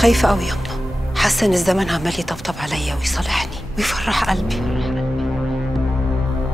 خايفة قوي يما حاسة إن الزمن عمال يطبطب عليا ويصالحني ويفرح قلبي.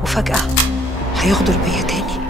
وفجأة هيغدر بيا تاني.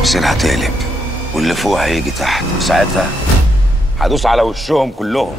مصير هتقلب واللي فوق هيجي تحت. وساعتها هدوس على وشهم كلهم.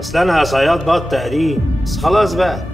أصل أنا صياد بط قديم بس خلاص بقى.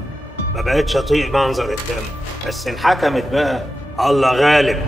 ما بقتش أطيق منظر الدم. بس انحكمت بقى. الله غالب.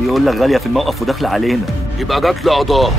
بيقول لك غالية في الموقف وداخلة علينا. يبقى جات له قضاها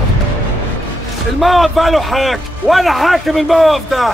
الموقف بقى له حاكم وأنا حاكم الموقف ده.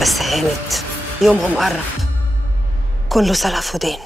بس هانت يومهم قرب. كله سلف ودين.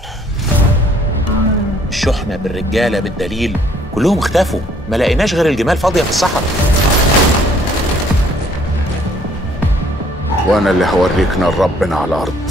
الشحنة بالرجالة بالدليل كلهم اختفوا. ما لقيناش غير الجمال فاضية في الصحراء. وأنا اللي هوريك نار ربنا على الأرض.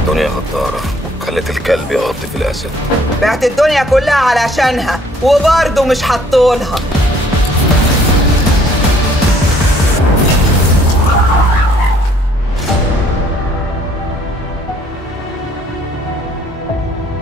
الدنيا غدارة. خلت الكلب يغط في الأسد. بعت الدنيا كلها علشانها وبرضه مش حطولها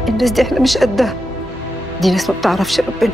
الناس دي إحنا مش قدها. دي ناس ما بتعرفش ربنا.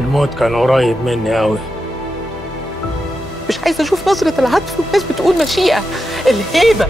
الموت كان قريب مني قوي. مش عايزة أشوف نظرة العطف والناس بتقول مشيئة. الهيبة.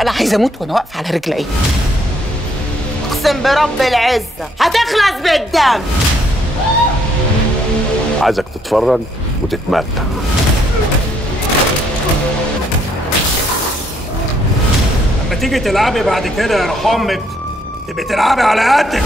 أنا عايزه أموت وأنا واقفه على رجلي اقسم برب العزة هتخلص بالدم. عايزك تتفرج وتتمتع. لما تيجي تلعبي بعد كده يا روح أمك تبقي تلعبي على قدك.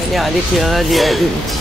عيني عليك يا غاليه يا بنتي.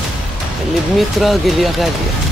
اللي بميت راجل يا غاليه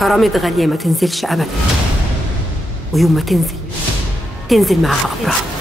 كرامة غالية ما تنزلش أبدا. ويوم ما تنزل تنزل معاها أبرار